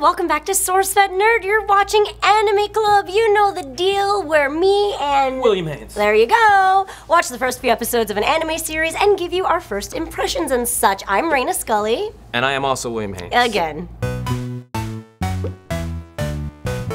welcome back to SourceFed Nerd. You're watching Anime Club. You know the deal, where me and William Haynes. There you go. Watch the first few episodes of an anime series and give you our first impressions and such. I'm Reina Scully. And I am also William Haynes. Again.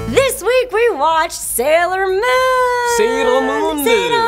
This week we watched Sailor Moon. Sailor Moon. Sailor Moon.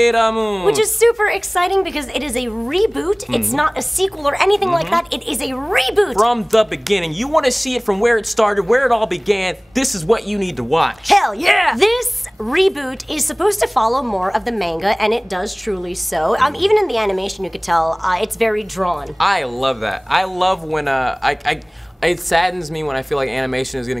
Sailor Which is super exciting because it is a reboot. It's Mm-hmm. not a sequel or anything like that. It is a reboot. from the beginning. You want to see it from where it started, where it all began. This is what you need to watch. Hell yeah! This reboot is supposed to follow more of the manga, and it does truly so. Um, even in the animation, you could tell uh, it's very drawn. I love that. I love when uh, I, I it saddens me when I feel like animation is gonna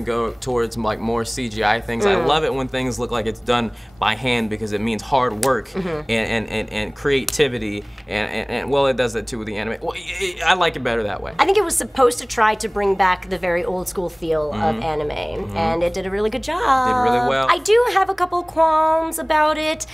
go towards like more CGI things. I mm. love it when things look like it's done by hand because it means hard work mm-hmm. and, and, and, and creativity and, and, and well it does that too with the anime. Well, i I like it better that way. I think it was supposed to try to bring back the very old school feel of mm-hmm. anime, mm-hmm. and it did a really good job. Mm-hmm. Did really well. I do have a couple qualms about it.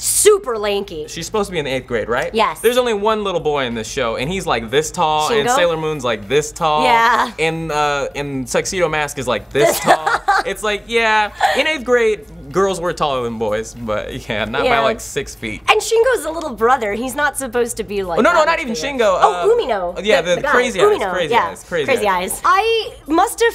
Super lanky. She's supposed to be in the eighth grade, right? Yes. There's only one little boy in this show, and he's like this tall, and Sailor Moon's like this tall. Yeah. And uh, and Tuxedo Mask is like this tall. It's like yeah, in eighth grade, girls were taller than boys, but yeah, not Yeah. by like six feet. And Shingo's a little brother. He's not supposed to be like. Oh, no, no, not even bigger. Shingo, Oh, uh, Umino. yeah, the guy. crazy eyes, Umino, crazy yeah. eyes, crazy eyes. eyes. I must have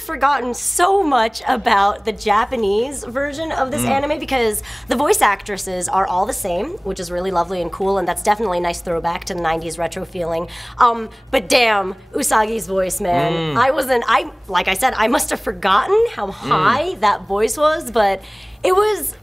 forgotten so much about the Japanese version of Mm. this anime because the voice actresses are all the same, which is really lovely and cool, and that's definitely a nice throwback to the '90s retro feeling. Um, but damn, Usagi's voice, man, Mm. I wasn't. I like I said, I must have forgotten how high that voice was, but it was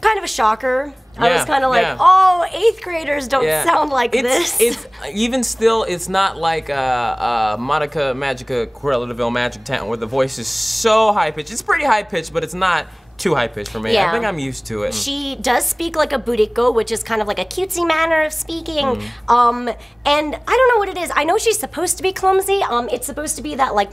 kind of a shocker. I was kind of like, yeah. oh, eighth graders don't Yeah. sound like it's, this. It's even still, it's not like uh, uh, Monica Magica Cruella Deville Magic Town where the voice is so high pitched. It's pretty high pitched, but it's not too high pitched for me. Yeah. I think I'm used to it. she does speak like a burikko, which is kind of like a cutesy manner of speaking. Mm-hmm. Um, and I don't know what it is. I know she's supposed to be clumsy. Um, it's supposed to be that like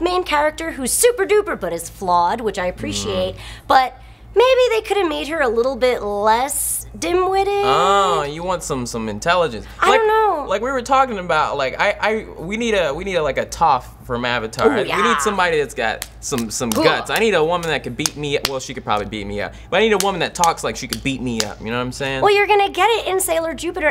main character who's super duper but is flawed, which I appreciate. Mm. But maybe they could have made her a little bit less dim-witted. Oh, you want some some intelligence? I like, don't know. Like we were talking about, like I, I we need a we need a, like a Toph from Avatar. Ooh, We need somebody that's got some some guts. I need a woman that could beat me. Up. Well, she could probably beat me up, but I need a woman that talks like she could beat me up. You know what I'm saying? Well, you're gonna get it in Sailor Jupiter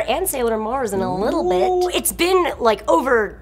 and Sailor Mars in a little bit. It's been like over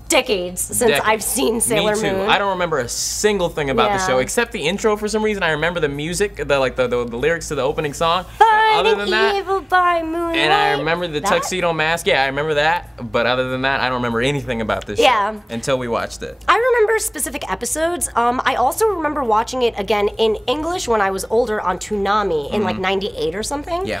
decades since Decades. I've seen Sailor Me too. Moon. I don't remember a single thing about the show except the intro. For some reason, I remember the music, the like the, the, the lyrics to the opening song. But other Fighting than that, evil by moonlight. and I remember the That- tuxedo mask. Yeah, I remember that. But other than that, I don't remember anything about this Yeah. show until we watched it. I remember specific episodes. Um, I also remember watching it again in English when I was older on Toonami in like '98 or something. Mm-hmm. Yeah.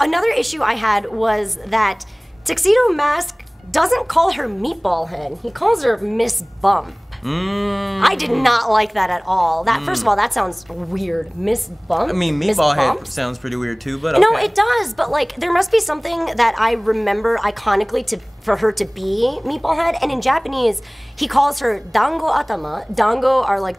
Another issue I had was that Tuxedo Mask doesn't call her Meatball Head. He calls her Miss Bump. Mm. I did not like that at all. That first of all, that sounds weird. Miss Bump. I mean, Meatball Head sounds pretty weird too, but No, it does, but like there must be something that I remember iconically to for her to be Meatball Head. And in Japanese, he calls her Dango Atama. Dango are like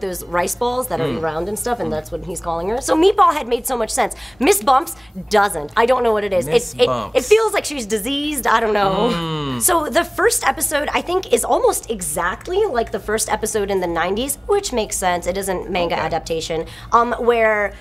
those rice balls that Mm. are round and stuff, and that's what he's calling her. So Meatball Head made so much sense. Miss Bumps doesn't. I don't know what it is. It, it. Mm. it feels like she's diseased. I don't know. So the first episode, I think, is almost exactly like the first episode in the 90s, which makes sense. It isn't manga Okay. adaptation. Um, where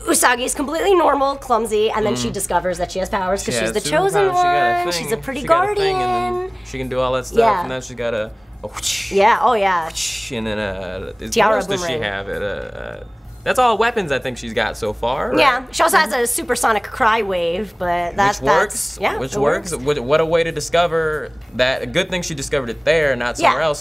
Usagi is completely normal, clumsy, and then she discovers that she has powers because Mm. She she's the chosen superpowers. She a one. She's a pretty She a guardian. then she can do all that stuff, Yeah. and then she's got a, a whoosh, yeah, oh yeah. whoosh, and then uh, is- Tiara what else does she have? It, uh, uh, that's all weapons I think she's got so far. right? Yeah, she also has a supersonic cry wave, but that's which works. That's, yeah, which works. What, what a way to discover that. A good thing she discovered it there, not somewhere Yeah. else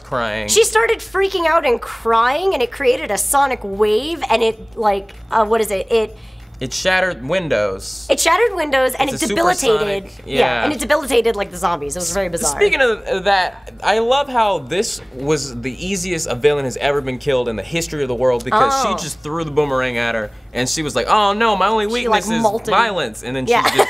crying. She started freaking out and crying, and it created a sonic wave, and it like uh, what is it? It it shattered windows. it shattered windows, and It's it debilitated. supersonic- yeah. and it debilitated like the zombies. It was very bizarre. Speaking of uh, that, I love how this was the easiest a villain has ever been killed in the history of the world because Oh. she just threw the boomerang at her and she was like, "Oh no, my only She, like, weakness is violence," and then Yeah. she just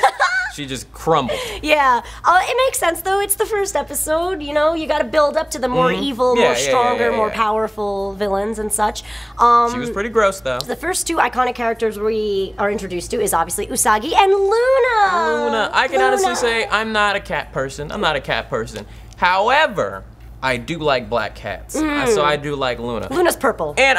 she just crumbled. Yeah, uh, it makes sense though. It's the first episode. You know, you got to build up to the more evil, Mm-hmm. Yeah, more yeah, stronger, yeah, more powerful villains and such. Um, She was pretty gross though. the first two iconic characters we are introduced to is obviously Usagi and Luna. Luna, I can honestly say I'm not a cat person. I'm not a cat person. However, I do like black cats, I- mm. so I do like Luna. Luna's purple. And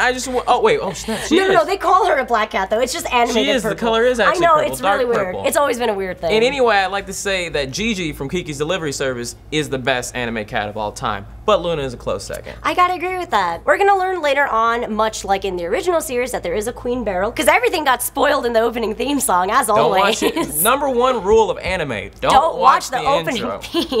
I just wa- oh wait oh snap she no, no, is. no, they call her a black cat though. It's just animated She is, the color is actually I know, purple, it's really weird. purple. It's always been a weird thing. And anyway, I'd like to say that Jiji from Kiki's Delivery Service is the best anime cat of all time, but Luna is a close second. I gotta agree with that. We're gonna learn later on, much like in the original series, that there is a Queen Beryl, because everything got spoiled in the opening theme song, as Don't always. watch it. Number one rule of anime: don't, Don't watch watch, the the, opening intro theme.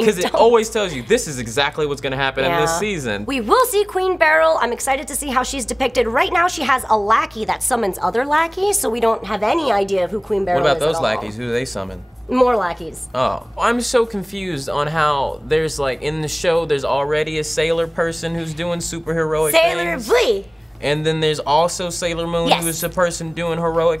because it always tells you this is exactly what's going to happen in this Yeah. season. We will see Queen Beryl. I'm excited to see how she's depicted. Right now, she has a lackey that summons other lackeys, so we don't have any idea of who Queen Beryl what about is. those lackeys? Who do they summon? More lackeys. Oh, I'm so confused on how there's like in the show there's already a sailor person who's doing superheroic Sailor things, V. and then there's also Sailor Moon Yes. who is the person doing heroic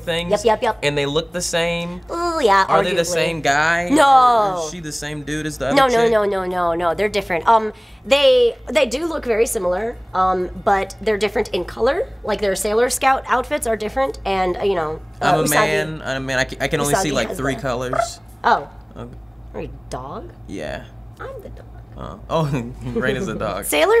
things. Yep, yep, yep. And they look the same. Oh yeah. Are they the same guy? No. Is she the same dude as the other No, no, chick? no, no, no, no. They're different. Um, they they do look very similar. Um, but they're different in color. Like their Sailor Scout outfits are different, and uh, you know. Uh, I'm a Usagi- man. I'm a man. I can, I can only see like three that. colors. Oh, Okay. are you dog? Yeah. I'm the dog. Uh, oh, Rain is a dog. Sailor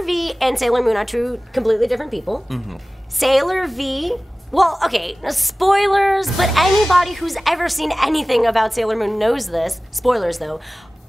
V and Sailor Moon are two completely different people. Mm-hmm. Sailor V. Well, okay, spoilers, but anybody who's ever seen anything about Sailor Moon knows this. Spoilers, though.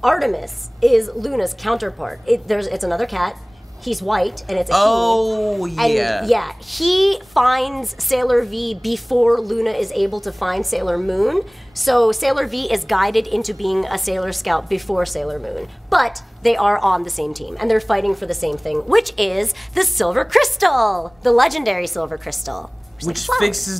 Artemis is Luna's counterpart. It, there's, it's another cat. He's white, and it's a he. Oh, And yeah. yeah, he finds Sailor V before Luna is able to find Sailor Moon. So Sailor V is guided into being a Sailor Scout before Sailor Moon. But they are on the same team and they're fighting for the same thing, which is the Silver Crystal, the legendary Silver Crystal. It's Which fixes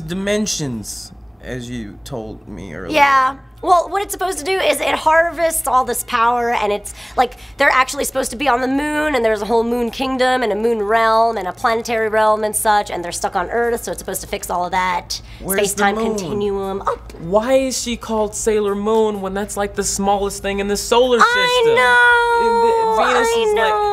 dimensions, as you told me earlier. Yeah. Well, what it's supposed to do is it harvests all this power, and it's like they're actually supposed to be on the moon, and there's a whole moon kingdom and a moon realm and a planetary realm and such, and they're stuck on Earth, so it's supposed to fix all of that space time continuum. Oh, Why is she called Sailor Moon when that's like the smallest thing in the solar system? I know. Venus I is know.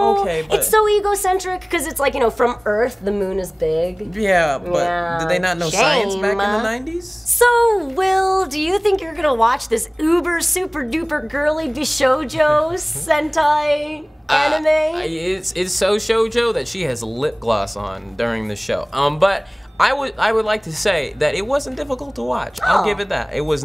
Like okay, but it's so egocentric because it's like you know from Earth the moon is big. yeah, but Yeah, did they not know science back in the nineties? So, Will, do you think you're gonna watch this uber super duper girly bishojo Sentai anime? it's it's so shojo that she has lip gloss on during the show. Um, but I would I would like to say that it wasn't difficult to watch. Oh. I'll give it that. It was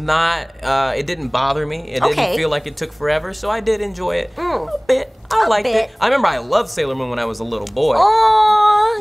not. Uh, it didn't bother me. It Okay. didn't feel like it took forever. So I did enjoy it a bit. I A liked bit. it. I remember I loved Sailor Moon when I was a little boy.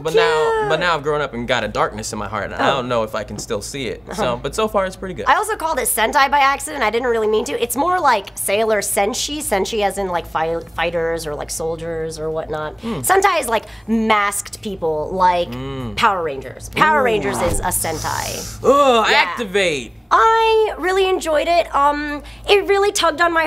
But now, but now I've grown up and got a darkness in my heart, and I don't know if I can still see it. So, but so far it's pretty good. Uh-huh. I also called it Sentai by accident. I didn't really mean to. It's more like Sailor Senshi. Senshi as in like fi- fighters or like soldiers or whatnot. Hmm. Sentai is like masked people, like Power Rangers. Power Rangers is a Sentai. Ugh, Yeah. activate. I really enjoyed it. Um, it really tugged on my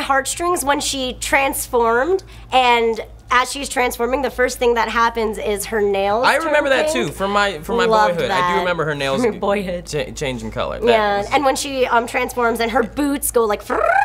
heartstrings when she transformed, and as she's transforming, the first thing that happens is her nails. I remember that pink. too from my from my Loved boyhood. I do remember her nails From boyhood. cha- changing color. That Yeah, was- and when she um transforms and her boots go like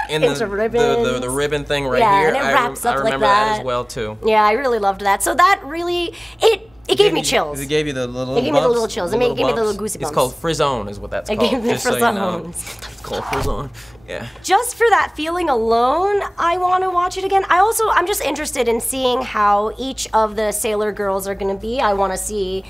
and into the, ribbons. The, the, the ribbon thing right Yeah, here. and it I, wraps I up like remember that. that. as well too. Yeah, I really loved that. So that really it it gave me you- chills. It gave you the little. It gave me the little chills. It made- gave me the little goosey It's called frisson, is what that's It called. gave me just so you know. called frisson. Yeah. just for that feeling alone, I want to watch it again. I also I'm just interested in seeing how each of the Sailor girls are going to be. I want to see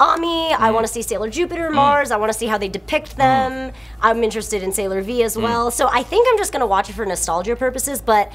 Ami, I mm. want to see Sailor Jupiter, Mars. Mm. I want to see how they depict them. Mm. I'm interested in Sailor V as well. So I think I'm just going to watch it for nostalgia purposes, but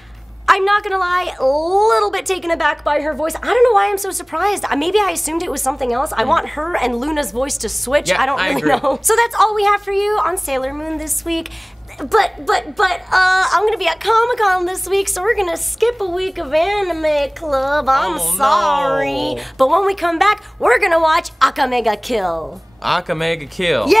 I'm not gonna lie, a little bit taken aback by her voice. I don't know why I'm so surprised. Maybe I assumed it was something else. I want her and Luna's voice to switch. Yeah, I don't I really agree. know. So that's all we have for you on Sailor Moon this week. But but but uh, I'm gonna be at Comic Con this week, so we're gonna skip a week of Anime Club. I'm Oh, sorry, no. but when we come back, we're gonna watch Akame ga Kill. Akame ga kill. Yeah,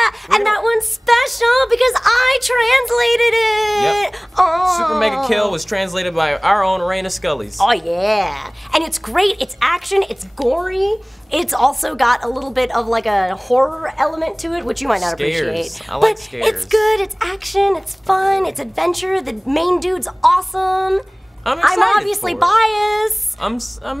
and that one's special because I translated it. Yep. Oh. Super Mega Kill was translated by our own Reina Scully's. Oh yeah, and it's great. It's action. It's gory. It's also got a little bit of like a horror element to it, which you might not Scares. appreciate. I like but scares. it's good. It's action. It's fun. It's adventure. The main dude's awesome. I'm I'm obviously biased. I'm I'm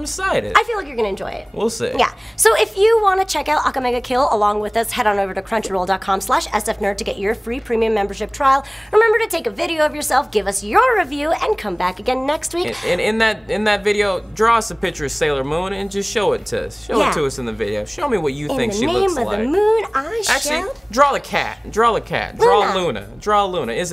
excited. I feel like you're gonna enjoy it. we'll see. Yeah. So if you want to check out Akame ga Kill along with us, head on over to crunchyroll.com slash sfnerd to get your free premium membership trial. Remember to take a video of yourself, give us your review, and come back again next week. And, and in that in that video, draw us a picture of Sailor Moon and just show it to us. Show Yeah. it to us in the video. Show me what you In think she looks like. the name of the moon, I Actually, shall. draw the cat. Draw the cat. Draw Luna. Luna. Draw Luna. Is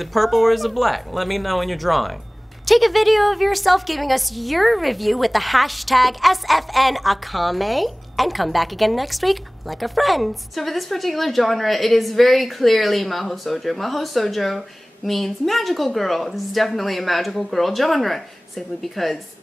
it purple or is it black? Let me know when you're drawing. Take a video of yourself giving us your review with the hashtag SFNAkame and come back again next week like our friends. So for this particular genre, it is very clearly Maho Shojo. Maho Shojo means magical girl. This is definitely a magical girl genre, simply because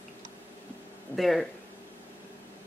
they're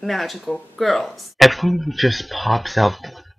magical girls. everything just pops out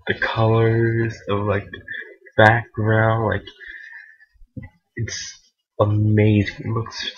the colors of like the background like it's amazing it looks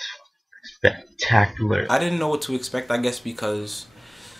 spectacular I didn't know what to expect, I guess, because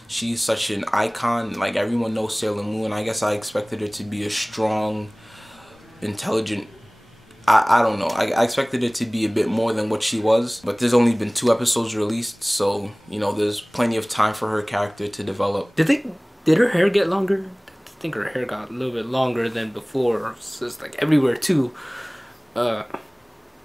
she's such an icon. Like, everyone knows Sailor Moon. I guess I expected her to be a strong, intelligent. I, I don't know. I, I expected it to be a bit more than what she was. But there's only been two episodes released, so, you know, there's plenty of time for her character to develop. Did they? Did her hair get longer? I think her hair got a little bit longer than before. So it's like everywhere too. Uh,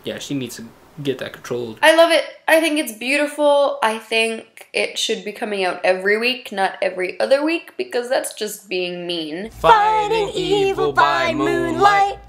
yeah, she needs to get that controlled. I love it. I think it's beautiful. I think it should be coming out every week, not every other week, because that's just being mean. Fighting evil by moonlight,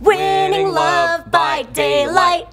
winning love by daylight.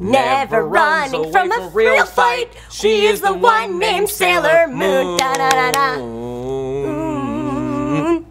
Never running from a real fight. She is the one named Sailor Moon. Da da da da. Mm.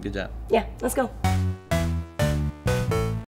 Good job. Yeah, let's go.